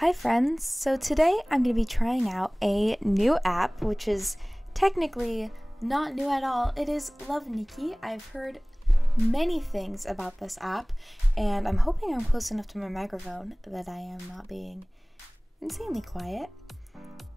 Hi friends, so today I'm going to be trying out a new app which is technically not new at all. It is Love Nikki. I've heard many things about this app and I'm hoping I'm close enough to my microphone that I am not being insanely quiet.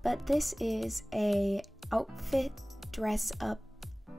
But this is a outfit dress up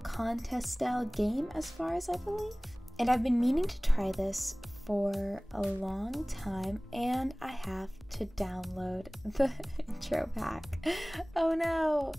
contest style game as far as I believe. And I've been meaning to try this for a long time and I have to download the intro pack. Oh no!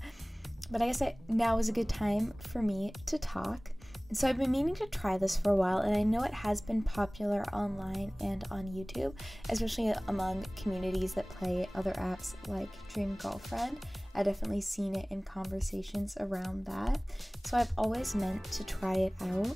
But I guess I, now is a good time for me to talk. So I've been meaning to try this for a while and I know it has been popular online and on YouTube, especially among communities that play other apps like Dream Girlfriend. I've definitely seen it in conversations around that. So I've always meant to try it out.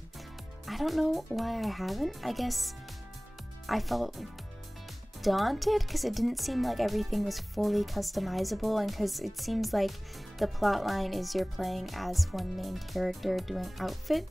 I don't know why I haven't. I guess I felt daunted because it didn't seem like everything was fully customizable and because it seems like the plot line is you're playing as one main character doing outfit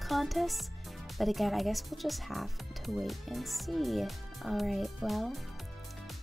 contests. But again, I guess we'll just have to wait and see. Alright, well,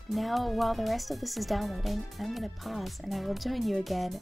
now while the rest of this is downloading, I'm gonna pause and I will join you again.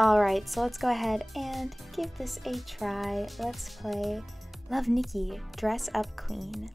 Alright, so let's go ahead and give this a try. Let's play Love Nikki, Dress Up Queen.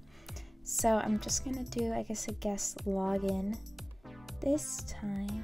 So I'm just gonna do, I guess, a guest login this time.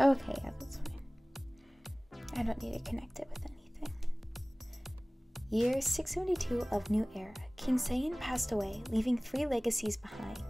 Okay, yeah, that's fine. I don't need to connect it with anything. Year 672 of New Era. King Saiyan passed away, leaving three legacies behind.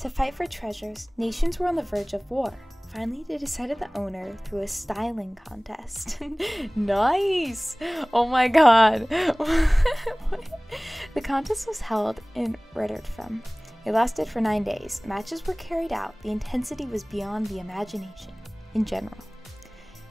To fight for treasures, nations were on the verge of war. Finally, they decided the owner through a styling contest. nice! Oh my god! the contest was held in Redditfam. It lasted for nine days. Matches were carried out. The intensity was beyond the imagination in general.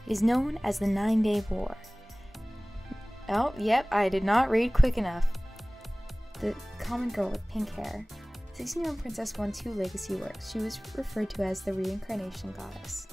It is known as the Nine Day War. Oh, yep, I did not read quick enough. The common girl with pink hair 16 year old princess won two legacy works. She was referred to as the reincarnation goddess.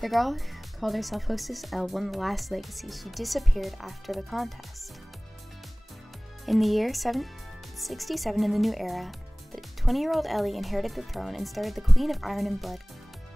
The girl called herself Hostess L won the last legacy. She disappeared after the contest. In the year 767 in the new era, the 20 year old Ellie inherited the throne and started the Queen of Iron and Blood.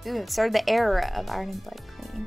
Ooh, started the era of Iron and Blood Queen.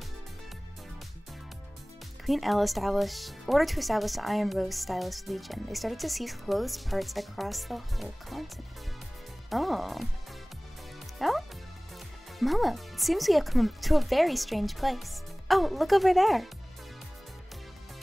Queen Elle established order to establish the Iron Rose Stylist Legion. They started to seize closed parts across the whole continent. Oh. Oh? Mama, it seems we have come to a very strange place. Oh, look over there.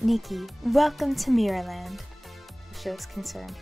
Nikki, welcome to Miraland. Shows concerned.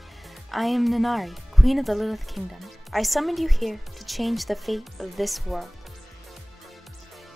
I am Nanari, Queen of the Lilith Kingdom. I summoned you here to change the fate of this world.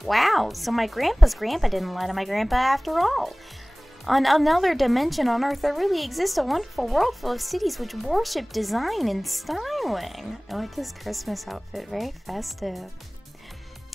Wow, so my grandpa's grandpa didn't lie to my grandpa after all. On another dimension on Earth, there really exists a wonderful world full of cities which worship design and styling. I like his Christmas outfit, very festive.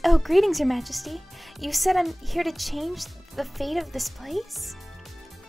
Oh, greetings, Your Majesty. You said I'm here to change the fate of this place?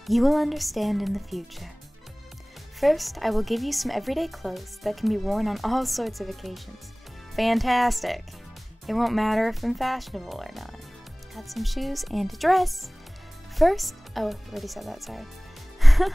You will understand in the future. First, I will give you some everyday clothes that can be worn on all sorts of occasions. Fantastic! It won't matter if I'm fashionable or not. Got some shoes and a dress. First, oh, already said that, sorry.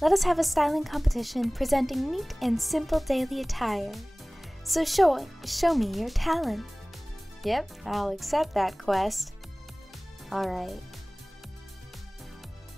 Let us have a styling competition presenting neat and simple daily attire. So show show me your talent. Yep, I'll accept that quest. Alright.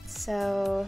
So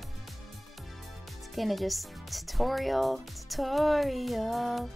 it's gonna just tutorial, tutorial.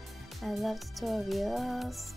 I love tutorials.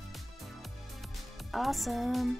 Awesome.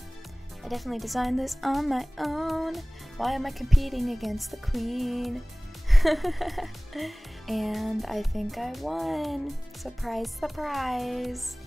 I definitely designed this on my own. Why am I competing against the queen? and I think I won. Surprise, surprise.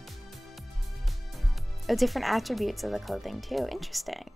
Oh, different attributes of the clothing too. Interesting.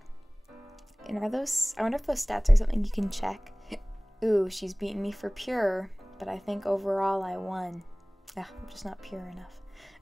And are those, I wonder if those stats are something you can check. Ooh, she's beating me for pure, but I think overall I won. Ah, I'm just not pure enough.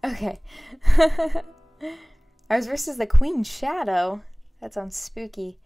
Okay. I was versus the Queen Shadow. That sounds spooky.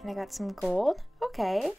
And I got some gold. Okay.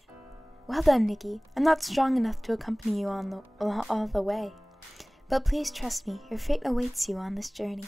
Well done, Nikki. I'm not strong enough to accompany you on the all the way. But please trust me, your fate awaits you on this journey.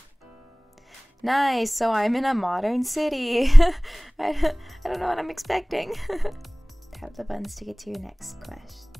Nice, so I'm in a modern city. I, I don't know what I'm expecting. Tap the buttons to get to your next quest.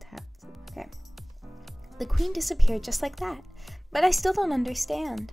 Tap. Okay. The the queen disappeared just like that. But I still don't understand.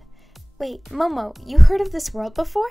Wait, Momo, you heard of this world before?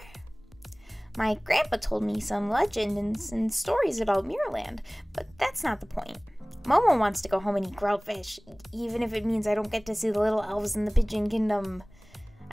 My grandpa told me some legend and, and stories about Miraland, but that's not the point. Momo wants to go home and eat grilled fish, even if it means I don't get to see the little elves in the Pigeon Kingdom.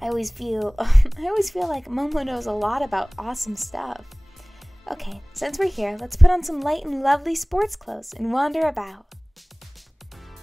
I always feel I always feel like Momo knows a lot about awesome stuff. Okay, since we're here, let's put on some light and lovely sports clothes and wander about.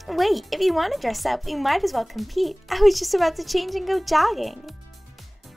Wait, if you want to dress up, you might as well compete. I was just about to change and go jogging.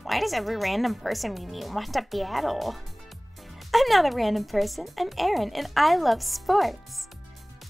Why does every random person we meet want to battle? I'm not a random person. I'm Aaron, and I love sports.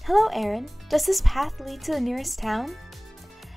Hello, Aaron. Does this path lead to the nearest town?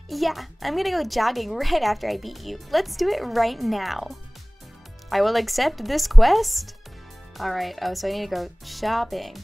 Yeah, I'm gonna go jogging right after I beat you. Let's do it right now. I will accept this quest. Alright, oh, so I need to go shopping.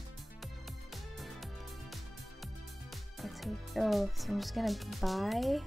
Oh, so I'm just gonna buy. I'm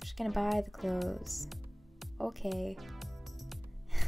just gonna buy the clothes. Okay.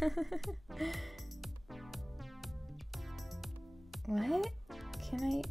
what? Can I?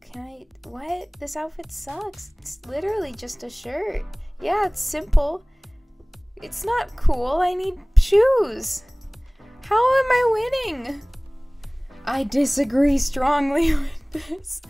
Can I? What? This outfit sucks. It's literally just a shirt. Yeah, it's simple. It's not cool. I need shoes. How am I winning? I disagree strongly with this.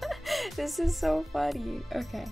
this is so funny. Okay.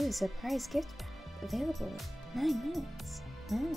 Ooh, surprise gift pack available nine minutes. Mm.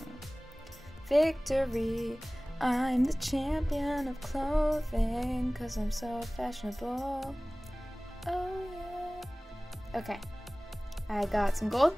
Victory! I'm the champion of clothing because I'm so fashionable. Oh yeah. Okay. I got some gold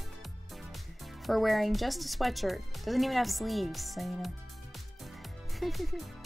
for wearing just a sweatshirt. Doesn't even have sleeves, so you know.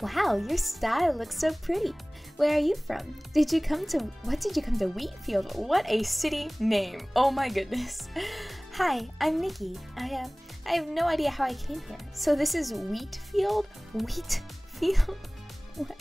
wow, your style looks so pretty. Where are you from? Did you come to what did you come to Wheatfield? What a city name. Oh my goodness. Hi, I'm Nikki. I uh, I have no idea how I came here. So this is Wheatfield? Wheatfield? what?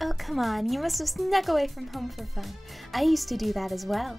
Oh, come on. You must have snuck away from home for fun. I used to do that as well.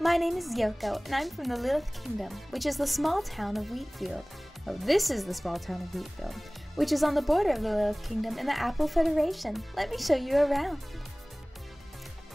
My name is Yoko, and I'm from the Lilith Kingdom, which is the small town of Wheatfield. Oh, this is the small town of Wheatfield, which is on the border of the Lilith Kingdom and the Apple Federation. Let me show you around.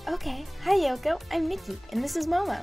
Okay, hi Yoko, I'm Nikki, and this is Momo.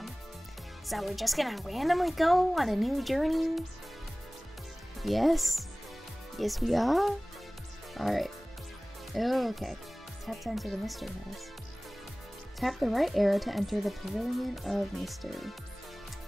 So we're just gonna randomly go on a new journey? Yes. Yes, we are. Alright. Okay. Tap to enter the mystery house. Tap the right arrow to enter the Pavilion of Mystery.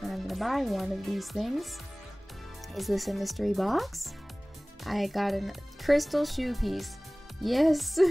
And I'm gonna buy one of these things. Is this a mystery box? I got a crystal shoe piece. Yes!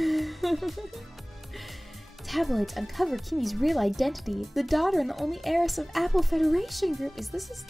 tabloids uncover Kimi's real identity, the daughter and the only heiress of Apple Federation Group. Is this a, is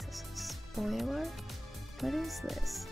this a spoiler? What is this?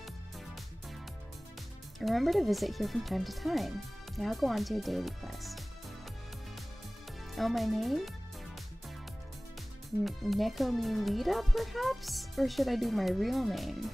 Remember to visit here from time to time. Now go on to your daily quest. Oh, my name? Nekomewleta, perhaps? Or should I do my real name?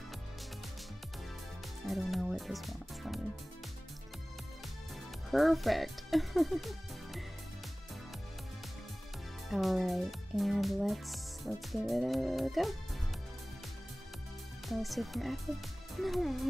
I don't know what this wants me. Perfect. Alright, and let's let's give it a go. Let's see from Apple. No,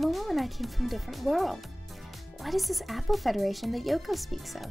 Momo and I came from a different world. What is this Apple Federation that Yoko speaks of?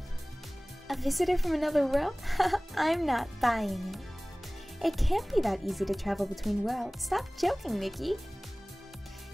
A visitor from another world? I'm not buying it. It can't be that easy to travel between worlds. Stop joking, Nikki.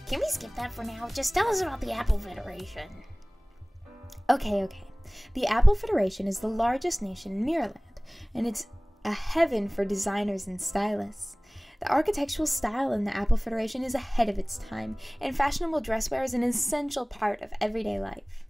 Can we skip that for now? Just tell us about the Apple Federation. Okay, okay. The Apple Federation is the largest nation in Miraland, and it's a heaven for designers and stylists. The architectural style in the Apple Federation is ahead of its time, and fashionable dresswear is an essential part of everyday life.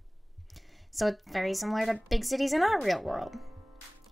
So it's very similar to big cities in our real world.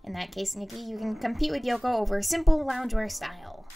In that case, Nikki, you can compete with Yoko over simple loungewear style.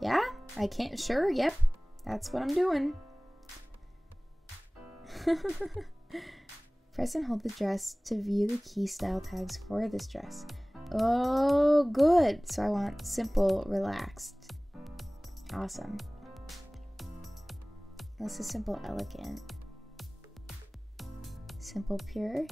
Yeah, I can't. Sure, yep. That's what I'm doing. Press and hold the dress to view the key style tags for this dress. Oh, good. So I want simple, relaxed. Awesome. This is simple, elegant. Simple, pure.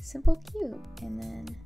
Simple, cute. And then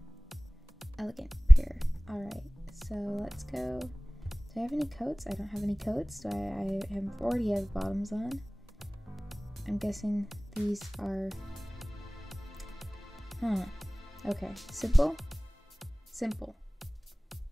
elegant, pure. Alright, so let's go. Do I have any coats? I don't have any coats. Do I, I have already have bottoms on? I'm guessing these are Huh. Okay. Simple? Simple.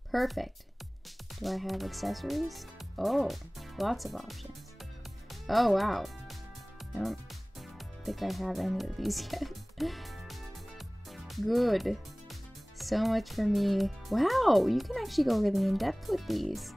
Perfect. Do I have accessories? Oh, lots of options. Oh, wow. I don't think I have any of these yet. Good. So much for me. Wow, you can actually go really in depth with these.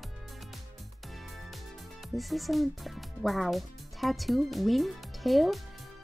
This is so. Wow. Tattoo, wing, tail.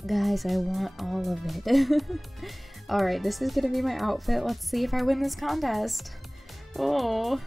Guys, I want all of it. Alright, this is gonna be my outfit. Let's see if I win this contest. Oh.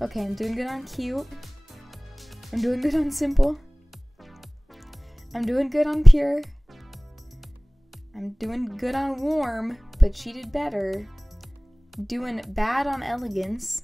Okay, I'm doing good on cute. I'm doing good on simple. I'm doing good on pure. I'm doing good on warm, but she did better. Doing bad on elegance.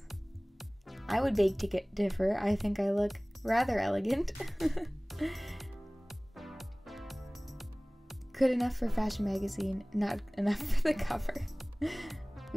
I would beg to get differ. I think I look rather elegant. Good enough for fashion magazine, not enough for the cover.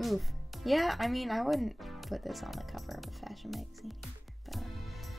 Oof. Yeah, I mean, I wouldn't put this on the cover of a fashion magazine, but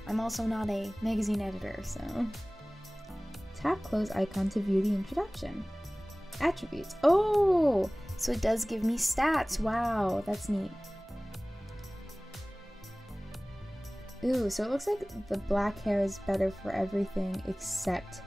I'm also not a magazine editor, so. Tap close icon to view the introduction. Attributes. Oh, so it does give me stats. Wow, that's neat. Ooh, so it looks like the black hair is better for everything except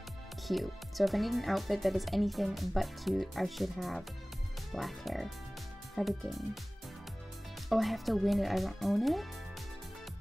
cute. So if I need an outfit that is anything but cute, I should have black hair. How to gain. Oh, I have to win it. I don't own it?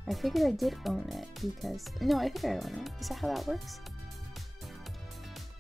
I figured I did own it because... No, I think I own it. Is that how that works?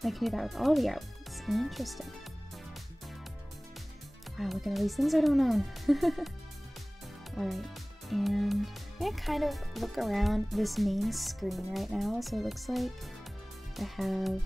I can do that with all the outfits. Interesting. Wow, look at all these things I don't own. Alright, and I'm gonna kind of look around this main screen right now. So it looks like I have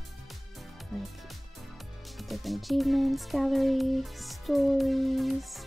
like different achievements, gallery, stories.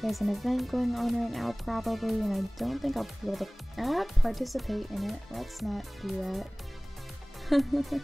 There's an event going on right now probably, and I don't think I'll be able to participate in it. Let's not do that.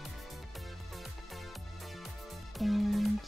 and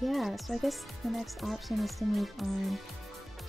yeah, so I guess the next option is to move on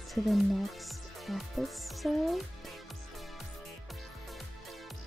to the next episode.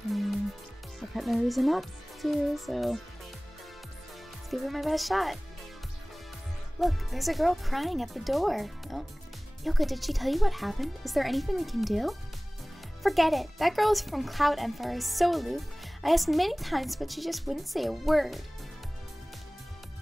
Um, I've got no reason not to, so let's give it my best shot. Look, there's a girl crying at the door. Oh, Yoko, did she tell you what happened? Is there anything we can do? Forget it. That girl is from Cloud Empire is so aloof. I asked many times, but she just wouldn't say a word.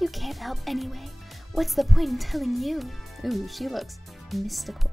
You can't help anyway. What's the point in telling you? Ooh, she looks mystical.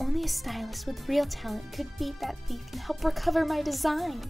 Only a stylist with real talent could beat that thief and help recover my design.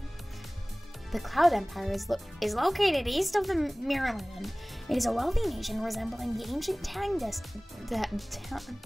The Cloud Empire is, lo is located east of the Miraland. It is a wealthy nation resembling the ancient Tang,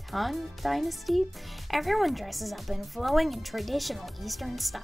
Tang dynasty. Everyone dresses up in flowing and traditional Eastern style.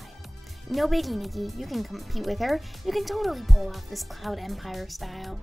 No biggie, Nikki. You can compete with her. You can totally pull off this Cloud Empire style.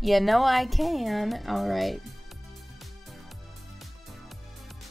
You know I can. Alright.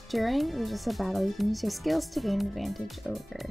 During Resist a battle, you can use your skills to gain advantage over.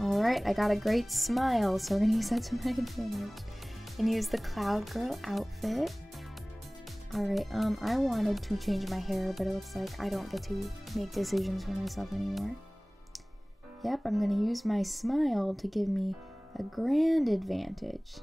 Alright, I got a great smile, so we're gonna use that to my advantage. And use the Cloud Girl outfit. Alright, um, I wanted to change my hair, but it looks like I don't get to make decisions for myself anymore. Yep, I'm gonna use my smile to give me a grand advantage.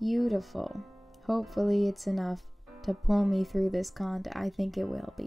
Beautiful. Hopefully it's enough to pull me through this con. I think it will be.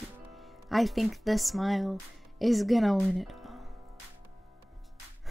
I think the smile is gonna win it.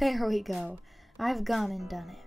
there we go. I've gone and done it.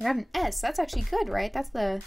I got an S. That's actually good, right? That's the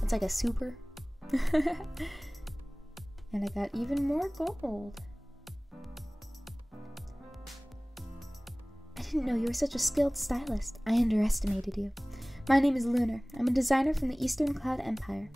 that's like a super. and I got even more gold. I didn't know you were such a skilled stylist. I underestimated you. My name is Lunar. I'm a designer from the Eastern Cloud Empire.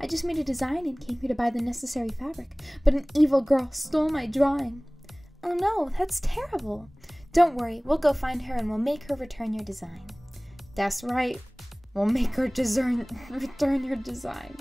I just made a design and came here to buy the necessary fabric, but an evil girl stole my drawing. Oh no, that's terrible. Don't worry, we'll go find her and we'll make her return your design. That's right. We'll make her design return your design.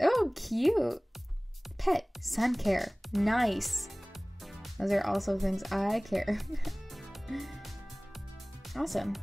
Oh, cute. Pet, sun care. Nice. Those are also things I care. awesome.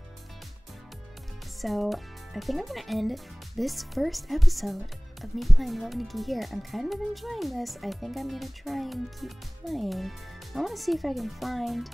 So I think I'm gonna end this first episode of me playing Love Nikki here. I'm kind of enjoying this. I think I'm gonna try and keep playing. I wanna see if I can find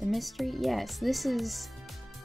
the mystery. Yes, this is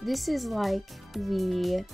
this is like the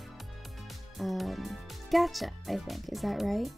um, gacha, I think. Is that right?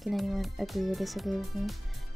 Can anyone agree or disagree with me?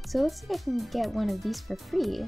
So let's see if I can get one of these for free.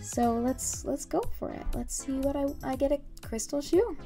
So let's let's go for it. Let's see what I I get a crystal shoe.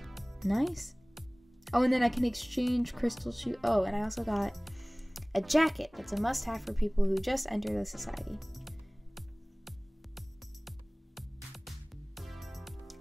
Nice. Oh, and then I can exchange crystal shoe. Oh, and I also got a jacket. That's a must-have for people who just enter the society.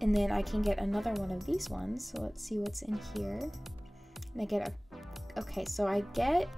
And then I can get another one of these ones. So let's see what's in here. And I get a okay, so I get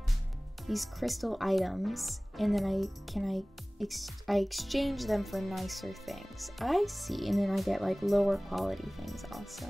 these crystal items and then I can I ex- I exchange them for nicer things. I see. And then I get like lower quality things also.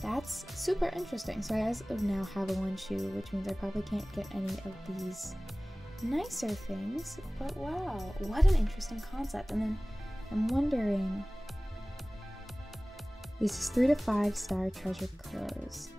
That's super interesting. So I as of now have a one shoe, which means I probably can't get any of these nicer things. But wow, what an interesting concept. And then I'm wondering this is three to five star treasure clothes.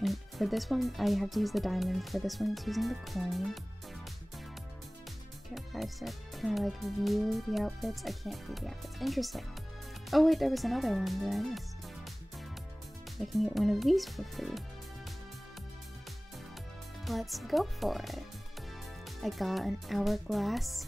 And for this one, I have to use the diamond. For this one, it's using the coin. Get five star. Can I like view the outfits? I can't view the outfits. Interesting. Oh wait, there was another one that I missed. I can get one of these for free. Let's go for it. I got an hourglass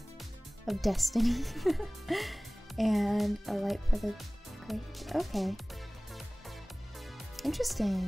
of destiny and a light for the great. Okay. Interesting.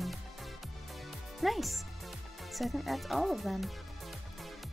Nice. So I think that's all of them.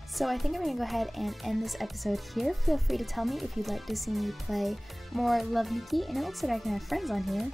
So I think I'm going to go ahead and end this episode here. Feel free to tell me if you'd like to see me play more Love Nikki, and it looks like I can have friends on here.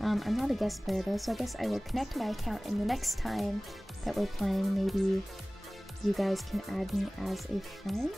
Um, I'm not a guest player though, so I guess I will connect my account in the next time that we're playing. Maybe you guys can add me as a friend.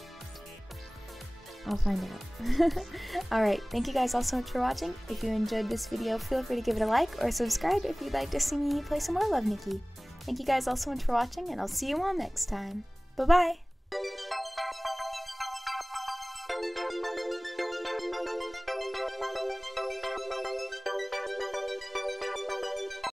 I'll find out. Alright, thank you guys all so much for watching. If you enjoyed this video, feel free to give it a like or subscribe if you'd like to see me play some more Love Nikki. Thank you guys all so much for watching, and I'll see you all next time. Bye bye